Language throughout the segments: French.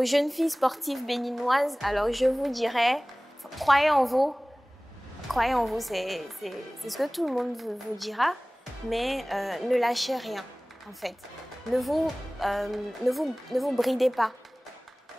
Aux jeunes filles sportives béninoises, alors je vous dirais, croyez en vous. Croyez en vous, c'est ce que tout le monde vous, dira, mais euh, ne lâchez rien, en fait. Ne vous, euh, ne vous, ne vous bridez pas.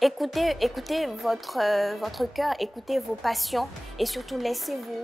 Écoutez, écoutez votre, euh, votre cœur, écoutez vos passions et surtout laissez-vous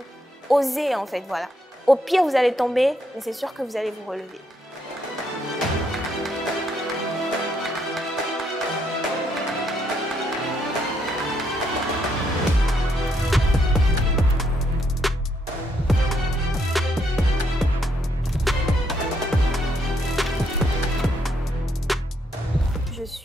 oser, en fait, voilà. Au pire, vous allez tomber, mais c'est sûr que vous allez vous relever.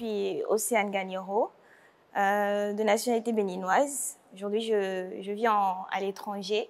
Suis Océane Gagnero, euh, de nationalité béninoise. Aujourd'hui, je, vis à l'étranger.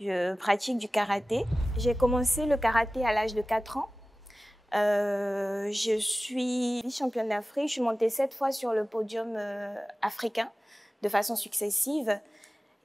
Je pratique du karaté. J'ai commencé le karaté à l'âge de 4 ans. Euh, je suis vice-championne d'Afrique. Je suis montée sept fois sur le podium euh, africain de façon successive.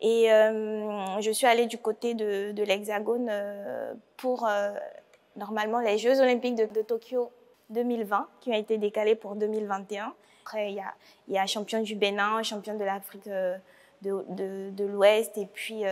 Et je suis allée du côté de, l'Hexagone pour normalement les Jeux olympiques de, Tokyo 2020 qui ont été décalés pour 2021. Après, il y a, il y a champion du Bénin, champion de l'Afrique de, de l'Ouest et puis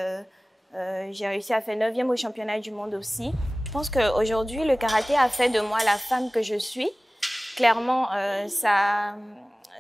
euh, j'ai réussi à faire 9e au championnat du monde aussi. Je pense qu'aujourd'hui, le karaté a fait de moi la femme que je suis. Clairement, euh, ça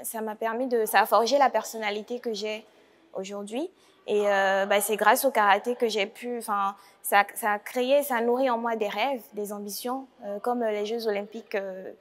ça m'a permis de... ça a forgé la personnalité que j'ai aujourd'hui. Et euh, bah, c'est grâce au karaté que j'ai pu... Enfin, ça, ça, a créé, ça a nourri en moi des rêves, des ambitions, euh, comme les Jeux olympiques euh,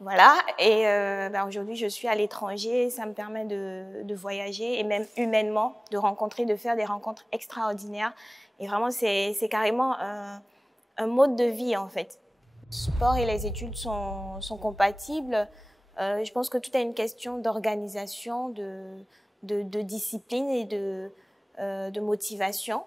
voilà, et ben aujourd'hui je suis à l'étranger, ça me permet de, de, voyager et même humainement de rencontrer, de faire des rencontres extraordinaires. Et vraiment c'est carrément un, mode de vie en fait. Le sport et les études sont, sont compatibles. Je pense que tout est une question d'organisation, de, de, discipline et de, de motivation.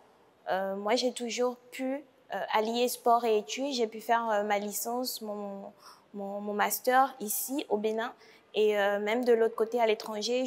Euh, moi j'ai toujours pu euh, allier sport et études. J'ai pu faire euh, ma licence, mon mon, master ici au Bénin et euh, même de l'autre côté à l'étranger,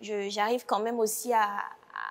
j'arrive je, quand même aussi à,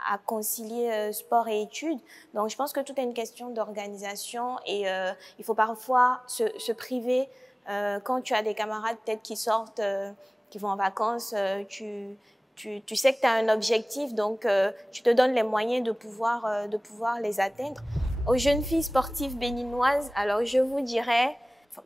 à concilier euh, sport et études. Donc je pense que tout est une question d'organisation et euh, il faut parfois se, se priver euh, quand tu as des camarades peut-être qui sortent, euh, qui vont en vacances, euh, tu, tu, sais que tu as un objectif, donc tu te donnes les moyens de pouvoir, de pouvoir les atteindre. Aux jeunes filles sportives béninoises, alors je vous dirais,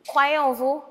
croyez en vous,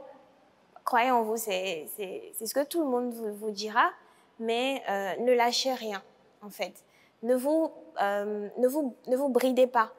croyez en vous, c'est ce que tout le monde vous, dira, mais euh, ne lâchez rien, en fait. Ne vous, euh, ne vous, ne vous bridez pas.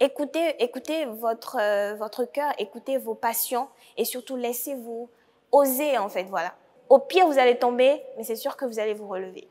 Écoutez, écoutez votre, euh, votre cœur, écoutez vos passions et surtout laissez-vous oser, en fait, voilà. Au pire, vous allez tomber, mais c'est sûr que vous allez vous relever.